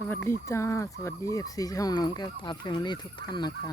สวัสดีจ้า สวัสดีเอฟซีช่องน้องแก้วตาแฟมิลี่ทุกท่านนะคะ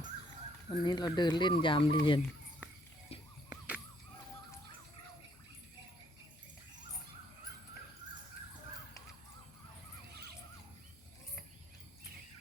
วันนี้เราเดินเล่นยามเรียน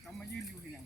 เอามายืนอยู่ที่ไหน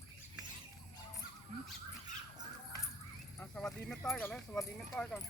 อะสวัสดีแม่ต้อยก่อนเลยสวัสดีแม่ต้อยก่อน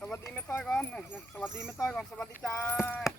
สวัสดีแม่ต้อยก่อนนะสวัสดีแม่ต้อยก่อน สวัสดีจ้า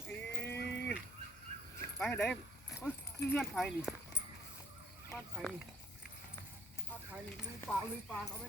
อีไปให้ได้ เฮ้ยคือเงื่อนไขนี่บ้านไผ่นี่บ้านไผ่นี่ลุยป่าลุยป่าเขาไป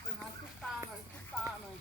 ไปหาตุ๊กตาหน่อยตุ๊กตาหน่อย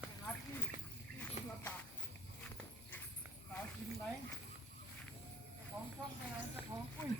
ไปหาที่ที่กินละป่าสาวกินไหนของช่องไปไหนเจ้าของอุ้ย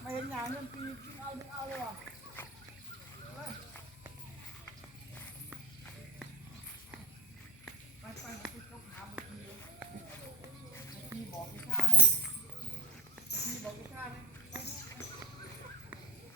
ไม่เห็นอย่างเงินปีดึงเอาดึงเอาเลยว่ะเลยไปไปไปไปยกหาบางทีเลยบางทีบอกกีข้านะบางทีบอกกีข้านะไป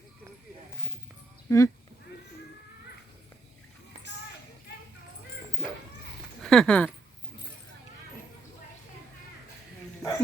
นี่คือที่ไหน หื ม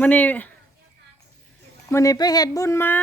มันนี้มันนี้ไปเฮ็ดบุญมา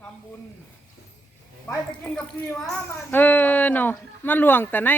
ทำบุญไปไปกินกับพี่วะมาเออเนาะมาหลวงแต่ใน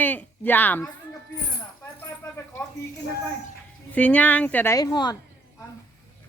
ยามไปกินกับพี่เลยนะไปไปไปไปขอพี่กินนะไปสีย่างจะได้หอดอัน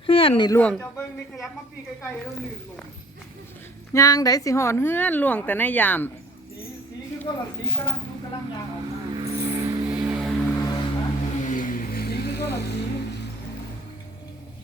เฮือนนี่หลวงเจ้าเบิ้งนี่ขยับมาพี่ใกล้ๆแล้วหนึ่งลง ย่างได้สิหอดเฮือนหลวงแต่ในยามสีสีคือก็ละสีกำลังดูกำลังยางออกมาสีคือก็ละสี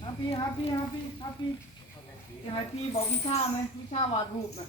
ฮาพี่ฮาพี่ฮาพี่ฮาพี่ยังไงพี่บอกวิชาไหมวิชาวาดรูปนะ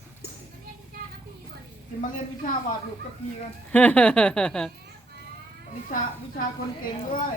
จะมาเรียนวิชาวาดรูปกับพี่กันวิชาวิชาคนเก่งด้วย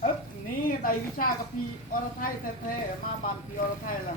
เอ๊บนี่ได้วิชากับพี่อรไทยแท้ๆมาบันพี่อรไทยล่ะ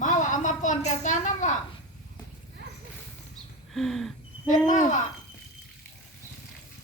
มาว่ะเอามาป่อนแกจานน้ำว่ะเห็นมาว่ะ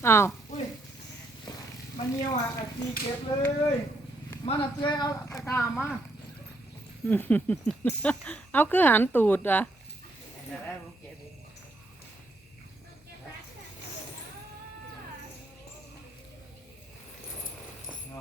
อ้าวอุ้ยมันเงียวอะไอ้พี่เก็บเลยมันอะเตยเอาตะกร้ามาเอาคือหันตูดอะ เอ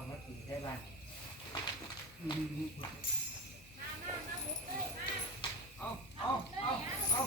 าเอาเอาเอา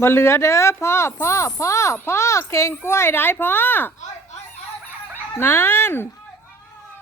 บ่เหลือเด้อพ่อพ่อพ่อพ่อเข่งกล้วยได้พ่อ นั่น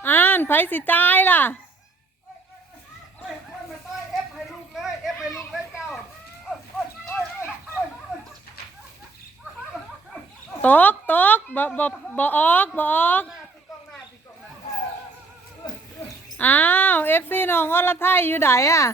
อ่านไผสิตายล่ะ เอ้ยเอ้ยมาต้อยเอฟให้ลูกเลยเอฟให้ลูกเลยเจ้าเอ้ยเอ้ยเอ้ยเอ้ยเอ้ยเอ้ย ตกตกบ่บ่บ่ออกบ่ออกอ้าติดกอ้าวเอฟซีน้องอรไทยอยู่ไหนอะ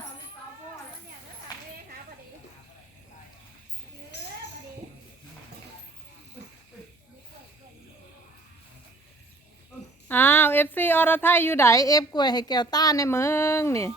อ้าวเอฟซีอรไทยอยู่ไหนเอฟกล้วยให้แก้วต้าในเมืองนี่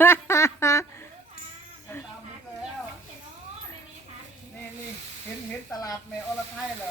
แล้วนี่นี่ เห็นเห็นตลาดแม่อรไทยเหรอ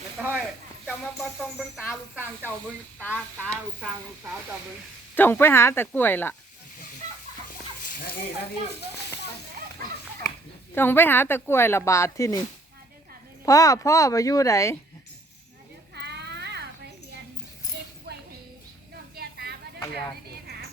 ไม่ต้อยเจ้ามาบ่ต้องเบิ่งตาลูกสร้างเจ้าเบิ่งตาตาลูกสร้างลูกสาวเจ้าเบิ่งจงไปหาแต่กล้วยล่ะจงไปหาแต่กล้วยละบาทที่นี่ พ่อพ่อไปอยู่ไหนมาเด้อค่ะไปเรียนเก็บกล้วยให้น้องแก้วตาม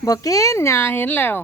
าเด้อค่ะแม่ๆค่ะบอกกินยาเห็นแล้ว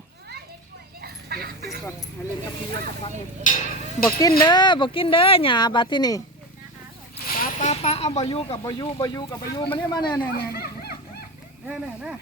ก่อนให้เล่นกับพี่สักพักหนึ่งบอกกินเด้อบอกกินเด้อยาบาทที่นี่ป้าป้าป้าเอาบอยูกับบอยูบอยูกับบอยูมาเนี่ยมาเนี่ยเนี่ยเนี่ยเนี่ยเนี่ยเนี่ย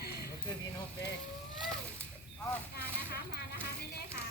มานะคะมานะคะแม่ๆค่ะ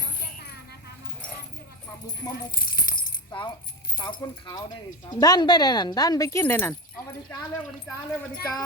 น้องแก้วตานะคะมาบุกบ้านที่วัดมาบุกมาบุกสาว สาวคนขาวได้นี่สาวดันไปได้นั่นดันไปกินได้นั่นเอาวันดีจ้าเร็ววันดีจ้าเร็ววันดีจ้า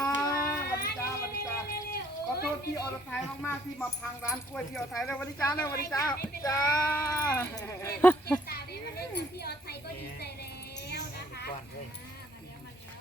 วันดีจ้าวันดีจ้าขอโทษพี่อรไทยมากๆที่มาพังร้านกล้วยพี่อรไทยเร็ววันดีจ้าเร็ววันดีจ้าจ้าแก้วตาได้มาเล่นกับพี่ออสไทยก็ดีใจแล้วนะคะอ่ามาแล้วมาแล้ว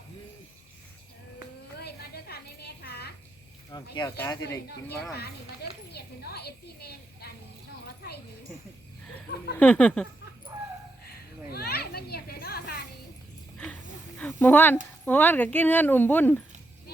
เอ้ยมาเด้อค่ะแม่ๆค่ะน้องแก้วตาจะได้กินน้องบ้าแก้วตานี่มาเด้อคือเหยียดเนาะ FC แม่อันน้องรถไทยนี่ มื่อวานเมื่อวานก็กินเงินอุ่มบุญอี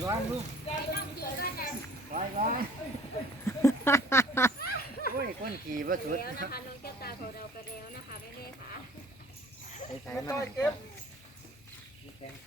กวันลูไปก่อนโอ้ยคนขี่ประสุดแล้วนะคะน้องแก้ตาของเราไปแล้วนะคะแม่ค่ะไม่ต้องเก็บ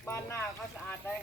บ้านหน้าเขาสะอาดเลย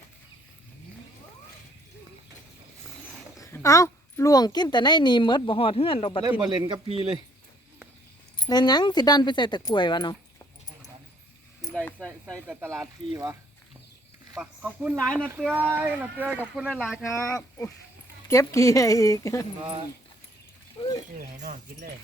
เอา หลวงกินแต่ในนี่เมดบ่ฮอดเฮือนดอกบัดเริ่มนี้มาเล่นกับพีเลยเล่นหยังสิดันไปใส่ตะกร้วยวะเนาะได้ใส่ใส่แต่ตลาดพีวะไปขอบคุณหลายนะเต้ยนะเต้ยขอบคุณหลายๆครับอุ๊ยเก็บกี่ให้อีกซื้อให้น้องกินเลย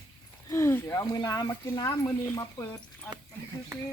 เดี๋ยวเอามือหนามากินน้ำมือนี้มาเปิดอัดมันซื้อ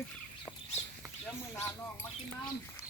ๆเดี๋ยวมือหนาน้องมากินน้ำ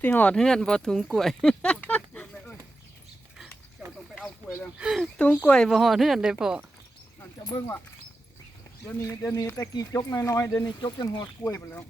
ที่หอดเฮือนบ่ถุงกล้วยกล้วยไหมเอ้ยเจ้าต้องไปเอากล้วยแล้วถุงกล้วยบ่หอดเฮือนได้พอนั่นเจะเบิ้งว่ะเดี๋ยวนี้เดี๋ยวนี้แต่กี้จกน้อยๆเดี๋ยวนี้จกจนหดกล้วยไปแล้ว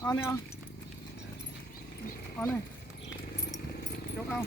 เอาเนี่ยเอาเอาเนี่ยจกเอา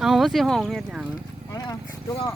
เอาสิห้องเฮ็ดหยังเอาเนี่ยเอาจกเอา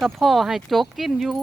ก็พ่อให้จกกินอยู่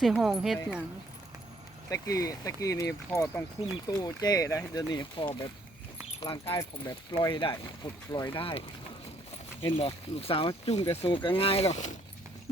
สิห้องเฮ็ดหยังตะกี้ตะกี้นี่พ่อต้องคุมตู้เจ้ได้เดี๋ยวนี้พ่อแบบร่างกายผมแบบปล่อยได้ปลดปล่อยได้ เห็นบ่ลูกสาวจุ้งแต่สู้ก็ง่ายแล้ว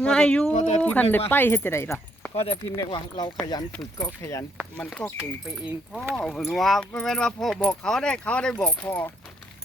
ง่ายอยู่พอแต่พิมพ์คันได้ว่าไปเฮ็ดจะได้ล่ะพ่อแต่พิมพ์เรียกว่าเราขยันฝึกก็ขยัน มันก็เก่งไปเองพ่อเหมือนว่าไม่เป็นว่าพ่อบอกเขาได้เขาได้บอกพ่อ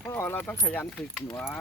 พ่อเราต้องขยันฝึกหนูวะ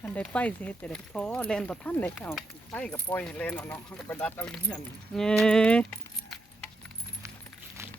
คันได้ไปสิเฮ็ดจะได้พอแล่นบ่ทันได้เจ้าไปกับปล่อยให้เล่นเอาเนาะเขาก็ไปดัดเอาอยู่เฮียนเอ้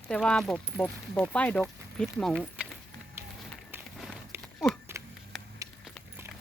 แต่ว่าบ่บ่บ่ไปดอกผิดหม่อง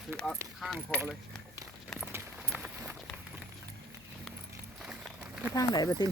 คือเอาข้างคอเลยไปทางไหนบ่ติน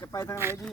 จะไปทางไหนดี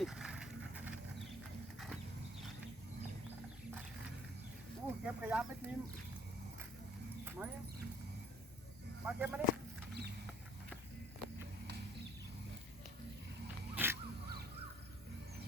โอ้เก็บขยะไปทีมมาเนี่ยมาเก็บมาดิ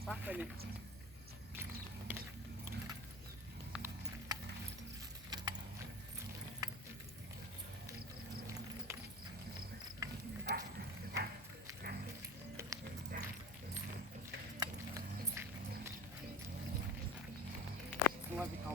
ปักไปนี่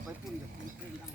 ไปพุ่นกับพุ่นเพื่อนดัง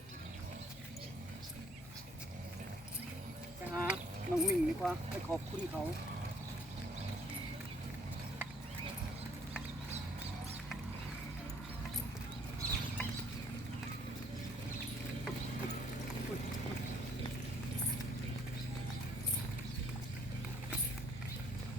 ไปหาน้องหมิ่งดีกว่า ไปขอบคุณเขา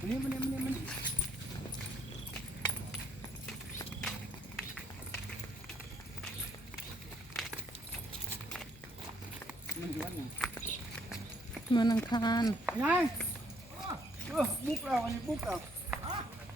นี่มานี่มานี่มานี่มันอยู่วันไหน มันอังคารยายบุกแล้วอันนี้บุกแล้ว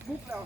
บุกแล้ว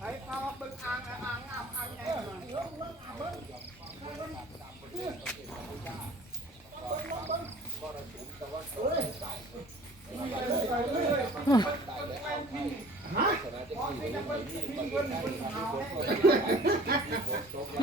ไอ้พามาเบิ่งอ่างอะอ่างอ่างอ่างใหญ่มา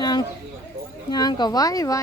ย่างย่างก็ไว้ไว้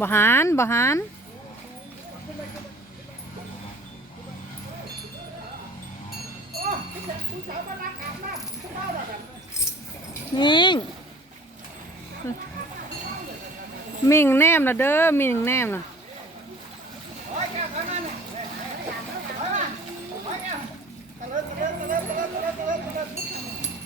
บหารบหาร มิงมิงแนมละเด้อมิงแนมละ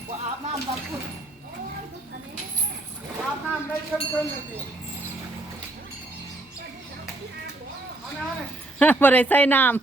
ว่าอาบน้ำบางคนอาบน้ำได้เชิงเชิงเลยสิอาน้ำเลยบ่ได้ใส่น้ำ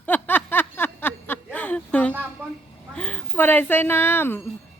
อนำบ่ได้ใส่น้เ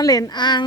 มาเล่นอ่าง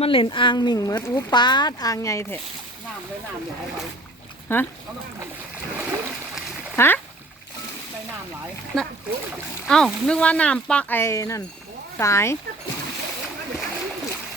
มาเล่นอ่างมิ่งเหมือนอู้ปาดอ่างใหญ่แท้น้ำเลยน้ำเดี๋ยวให้ไว้ฮะฮะได้น้ำหลายน่ะเอ้านึกว่าน้ำปะไอ้นั่นสาย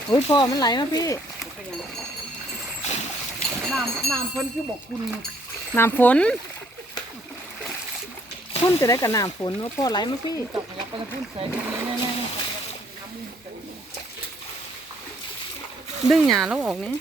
อุ้ยพ่อมันไหลมาพี่เป็นยังน้ำน้ำเพิ่นคือบอกคุณน้ำฝนพุ่นจะได้กับน้ำฝนว่าพ่อไหลมาพี่ตกยับไปพุ่นใส่ตรงนี้แน่ ดึงหยาแล้วออกนี้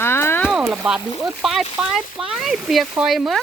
อ้าวระบาดดูเอ้ยไปไปไปเปียกคอยเมื่อ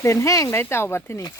เล่นแห้งได้เจ้าบัดที่นี่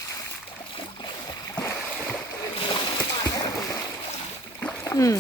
อืม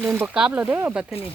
เล่นบกกลับแล้วเด้อบัดที่นี่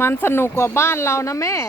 มันสนุกกว่าบ้านเรานะแม่ ๆ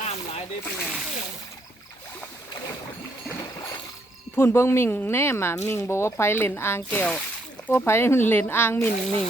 น้ำหลายได้เป็นไง พุ่นเบิ่งมิงแน่มามิงบอกว่าไผเล่นอ่างแก้วโอ้ไผเล่นอ่างมิงมิง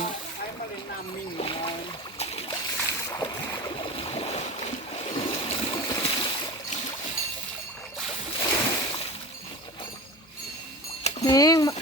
นิ่งมิง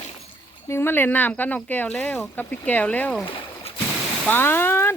มิงมาเล่นน้ำกับน้องแก้วเร็วกับพี่แก้วเร็วป้าน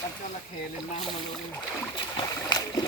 กับจระเข้เล่นน้ำมาเลย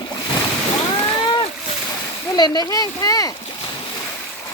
ก็เล่นได้แห้งแท้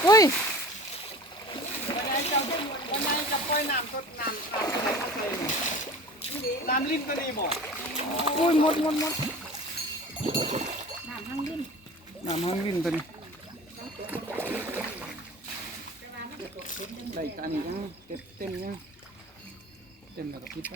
อุ้ยวันนี้จะวันนี้จะปล่อยน้ำสดน้ำน้ำอะไรมาใส่น้ำลิ้นก็ดีบอกอุ้ยหมดหมดหมดน้ำห้องลิ้นเป็นได้ตานี่ยังเต็มเต็มยังเต็มแล้วก็ปิดไป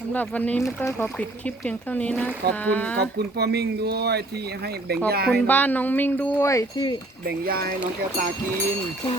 สำหรับวันนี้ไม่ต้อยขอปิดคลิปเพียงเท่านี้นะคะ ขอบคุณขอบคุณพ่อมิ่งด้วยที่ให้แบ่งขอบยาคุณให้บ้านน้องมิ่งด้วยที่แบ่งยาให้น้องแก้วตากิน ใช่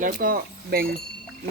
แล้วก็แบ่ง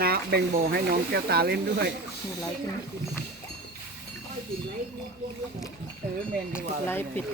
น้ำแบ่งโบให้น้องแก้วตาเล่นด้วยมีไลค์เป็นเออแมนดีกว่าไลค์ปิด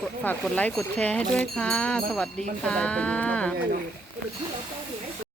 กดฝากกดไลค์กดแชร์ให้ด้วยค่ะ สวัสดีมันจะค่ะได้ประโยชน์มากเลยเนาะ